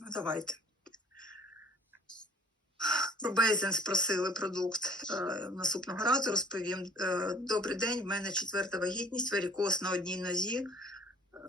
Ну, давайте. Про Бейзен спросили продукт. Е, Наступного разу розповім. Е, Добрий день, в мене четверта вагітність, варікоз на одній нозі, е,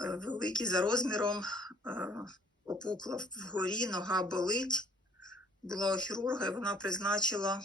великий за розміром, опукла вгорі, нога болить. Була у хірурга, і вона призначила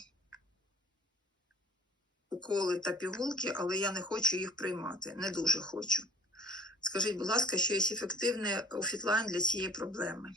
уколи та пігулки, але я не хочу їх приймати. Не дуже хочу. Скажіть, будь ласка, що є ефективне у фітлайн для цієї проблеми?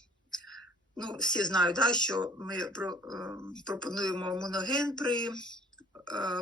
Ну, всі знають, да, що ми про, е, пропонуємо моноген при е,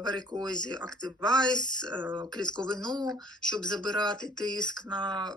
варикозі, активайс, е, клітковину, щоб забирати тиск на е,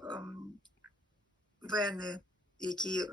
вени, які е,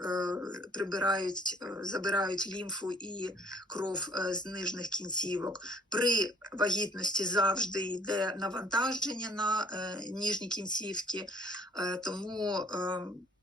прибирають, е, забирають лімфу і кров е, з нижніх кінцівок. При вагітності завжди йде навантаження на ніжні кінцівки, тому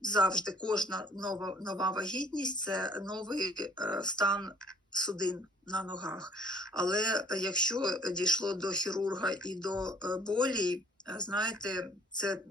завжди кожна нова, нова вагітність це новий стан судин на ногах. Але якщо дійшло до хірурга і до болі, знаєте, це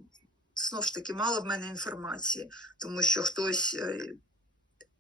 знов ж таки мало в мене інформації, тому що хтось е,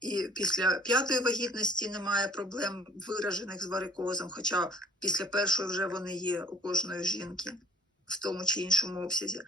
і після п'ятої вагітності немає проблем виражених з варикозом, хоча після першої вже вони є у кожної жінки в тому чи іншому обсязі.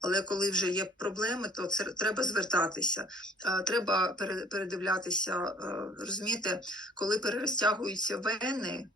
Але коли вже є проблеми, то це треба звертатися. Е, Треба пере- передивлятися, е, розумієте, коли перерозтягуються вени,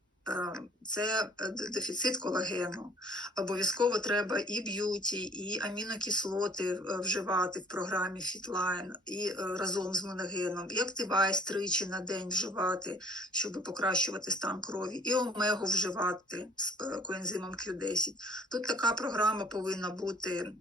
це е, дефіцит колагену. Обов'язково треба і б'юті, і амінокислоти е, вживати в програмі Fitline, і е, разом з моногеном, і активайс тричі на день вживати, щоб покращувати стан крові, і омегу вживати з е, коензимом Q10. Тут така програма повинна бути,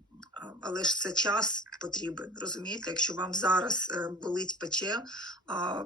але ж це час потрібен. Розумієте, якщо вам зараз е, болить пече,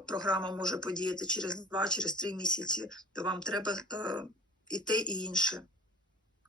програма може подіяти через два, через три місяці, то вам треба е, і те, і інше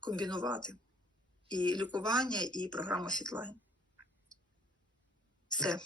комбінувати. І лікування, і програма Фітлайн. Все.